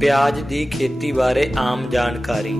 ਪਿਆਜ਼ ਦੀ ਖੇਤੀ ਬਾਰੇ ਆਮ ਜਾਣਕਾਰੀ।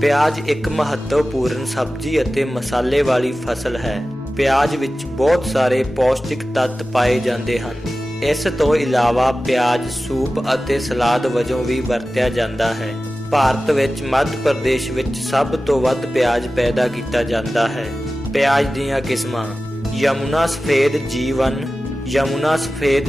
ਪਿਆਜ਼ ਇੱਕ ਮਹੱਤਵਪੂਰਨ ਸਬਜ਼ੀ ਅਤੇ ਮਸਾਲੇ ਵਾਲੀ ਫਸਲ ਹੈ। ਪਿਆਜ਼ ਵਿੱਚ ਬਹੁਤ ਸਾਰੇ ਪੌਸ਼ਟਿਕ ਤੱਤ ਪਾਏ ਜਾਂਦੇ ਹਨ। ਇਸ ਤੋਂ ਇਲਾਵਾ ਪਿਆਜ਼ ਸੂਪ ਅਤੇ ਸਲਾਦ ਵਜੋਂ ਵੀ ਵਰਤਿਆ ਜਾਂਦਾ ਹੈ। ਭਾਰਤ ਵਿੱਚ ਮੱਧ ਪ੍ਰਦੇਸ਼ ਵਿੱਚ ਸਭ ਤੋਂ ਵੱਧ ਪਿਆਜ਼ ਪੈਦਾ ਕੀਤਾ ਜਾਂਦਾ ਹੈ। ਪਿਆਜ਼ ਦੀਆਂ ਕਿਸਮਾਂ ਯਮੁਨਾ ਸਫੇਦ G1 ਯਮੁਨਾ ਸਫੇਦ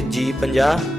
G50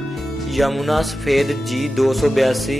ਯਮੁਨਾ ਸਫੇਦ G282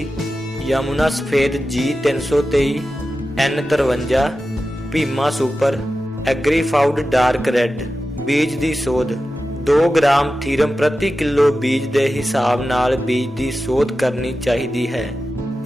ਯਮੁਨਾ ਸਫੇਦ G323 N53 Bhima super Agrifound dark red, ਬੀਜ ਦੀ ਸੋਧ 2 ਗ੍ਰਾਮ ਥੀਰਮ ਪ੍ਰਤੀ ਕਿਲੋ ਬੀਜ ਦੇ ਹਿਸਾਬ ਨਾਲ ਬੀਜ ਦੀ ਸੋਧ ਕਰਨੀ ਚਾਹੀਦੀ ਹੈ।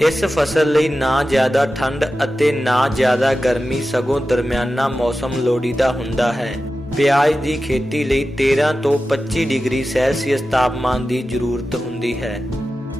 ਇਸ ਫਸਲ ਲਈ ਨਾ ਜ਼ਿਆਦਾ ਠੰਡ ਅਤੇ ਨਾ ਜ਼ਿਆਦਾ ਗਰਮੀ ਸਗੋਂ ਦਰਮਿਆਨਾ ਮੌਸਮ ਲੋੜੀਦਾ ਹੁੰਦਾ ਹੈ। ਪਿਆਜ਼ ਦੀ ਖੇਤੀ ਲਈ 13 ਤੋਂ 25 ਡਿਗਰੀ ਸੈਲਸੀਅਸ ਤਾਪਮਾਨ ਦੀ ਜ਼ਰੂਰਤ ਹੁੰਦੀ ਹੈ।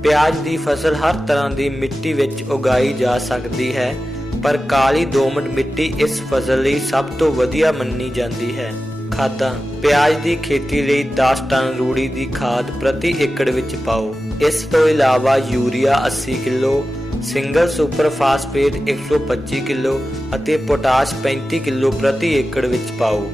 ਪਿਆਜ਼ ਦੀ ਫਸਲ ਹਰ ਤਰ੍ਹਾਂ ਦੀ ਮਿੱਟੀ ਵਿੱਚ ਉਗਾਈ ਜਾ ਸਕਦੀ ਹੈ, ਪਰ ਕਾਲੀ ਦੋਮਟ ਮਿੱਟੀ ਇਸ ਫਸਲ ਲਈ ਸਭ ਤੋਂ ਵਧੀਆ ਮੰਨੀ ਜਾਂਦੀ ਹੈ। ਖਾਦਾਂ, ਪਿਆਜ਼ ਦੀ ਖੇਤੀ ਲਈ 10 ਟਨ ਰੂੜੀ ਦੀ ਖਾਦ ਪ੍ਰਤੀ ਏਕੜ ਵਿੱਚ ਪਾਓ। ਇਸ ਤੋਂ ਇਲਾਵਾ urea 80 kilo, single super phosphate 125 kilo ਅਤੇ ਪੋਟਾਸ਼ 35 ਕਿਲੋ ਪ੍ਰਤੀ ਏਕੜ ਵਿੱਚ ਪਾਓ।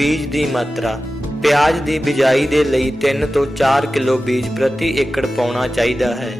ਬੀਜ ਦੀ ਮਾਤਰਾ। ਪਿਆਜ਼ ਦੀ ਬਿਜਾਈ ਦੇ ਲਈ 3 ਤੋਂ 4 ਕਿਲੋ ਬੀਜ ਪ੍ਰਤੀ ਏਕੜ ਪਾਉਣਾ ਚਾਹੀਦਾ ਹੈ।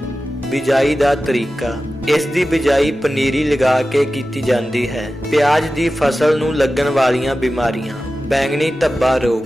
ਬਿਜਾਈ ਦਾ ਤਰੀਕਾ। ਇਸ ਦੀ ਬਿਜਾਈ ਪਨੀਰੀ ਲਗਾ ਕੇ ਕੀਤੀ ਜਾਂਦੀ ਹੈ। ਪਿਆਜ਼ ਦੀ ਫਸਲ ਨੂੰ ਲੱਗਣ ਵਾਲੀਆਂ ਬਿਮਾਰੀਆਂ। ਬੈਂਗਣੀ ਧੱਬਾ ਰੋਗ।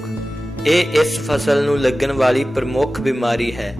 ਇਹ ਇਸ ਫਸਲ ਨੂੰ ਲੱਗਣ ਵਾਲੀ ਪ੍ਰਮੁੱਖ ਬਿਮਾਰੀ ਹੈ।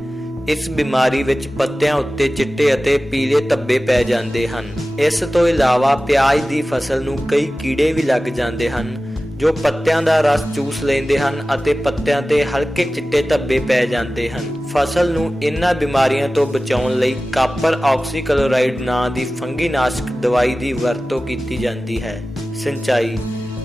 ਇਸ ਬਿਮਾਰੀ ਵਿੱਚ ਪੱਤਿਆਂ ਉੱਤੇ ਚਿੱਟੇ ਅਤੇ ਪੀਲੇ ਧੱਬੇ ਪੈ ਜਾਂਦੇ ਹਨ। ਇਸ ਤੋਂ ਇਲਾਵਾ ਪਿਆਜ਼ ਦੀ ਫਸਲ ਨੂੰ ਕਈ ਕੀੜੇ ਵੀ ਲੱਗ ਜਾਂਦੇ ਹਨ। ਜੋ ਪੱਤਿਆਂ ਦਾ ਰਸ ਚੂਸ ਲੈਂਦੇ ਹਨ ਅਤੇ ਪੱਤਿਆਂ ਤੇ ਹਲਕੇ ਚਿੱਟੇ ਧੱਬੇ ਪੈ ਜਾਂਦੇ ਹਨ। ਫਸਲ ਨੂੰ ਇਹਨਾਂ ਬਿਮਾਰੀਆਂ ਤੋਂ ਬਚਾਉਣ ਲਈ ਕਾਪਰ ਆਕਸੀਕਲੋਰਾਈਡ ਨਾਂ ਦੀ ਫੰਗੀਨਾਸ਼ਕ ਦਵਾਈ ਦੀ ਵਰਤੋਂ ਕੀਤੀ ਜਾਂਦੀ ਹੈ। ਸਿੰਚਾਈ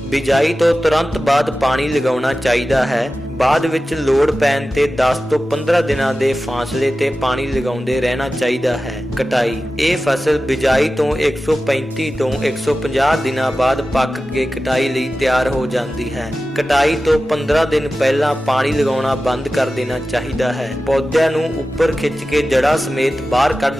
ਬਿਜਾਈ ਤੋਂ ਤੁਰੰਤ ਬਾਅਦ ਪਾਣੀ ਲਗਾਉਣਾ ਚਾਹੀਦਾ ਹੈ। ਬਾਅਦ ਵਿੱਚ ਲੋੜ ਪੈਣ ਤੇ 10 ਤੋਂ 15 ਦਿਨਾਂ ਦੇ ਫਾਸਲੇ ਤੇ ਪਾਣੀ ਲਗਾਉਂਦੇ ਰਹਿਣਾ ਚਾਹੀਦਾ ਹੈ। ਕਟਾਈ। ਇਹ ਫਸਲ ਬਿਜਾਈ ਤੋਂ 135 ਤੋਂ 150 ਦਿਨਾਂ ਬਾਅਦ ਪੱਕ ਕੇ ਕਟਾਈ ਲਈ ਤਿਆਰ ਹੋ ਜਾਂਦੀ ਹੈ। ਕਟਾਈ ਤੋਂ 15 ਦਿਨ ਪਹਿਲਾਂ ਪਾਣੀ ਲਗਾਉਣਾ ਬੰਦ ਕਰ ਦੇਣਾ ਚਾਹੀਦਾ ਹੈ। ਪੌਦਿਆਂ ਨੂੰ ਉੱਪਰ ਖਿੱਚ ਕੇ ਜੜ੍ਹਾਂ ਸਮੇਤ ਬਾਹਰ ਕੱਢ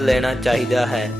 ਲੈਣਾ ਚਾਹੀਦਾ ਹੈ।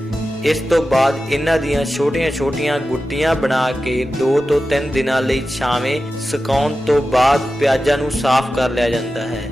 ਇਸ ਤੋਂ ਬਾਅਦ ਇਹਨਾਂ ਦੀਆਂ ਛੋਟੀਆਂ-ਛੋਟੀਆਂ ਗੁੱਟੀਆਂ ਬਣਾ ਕੇ 2 ਤੋਂ 3 ਦਿਨਾਂ ਲਈ ਛਾਵੇਂ ਸੁਕਾਉਣ ਤੋਂ ਬਾਅਦ ਪਿਆਜ਼ਾਂ ਨੂੰ ਸਾਫ਼ ਕਰ ਲਿਆ ਜਾਂਦਾ ਹੈ।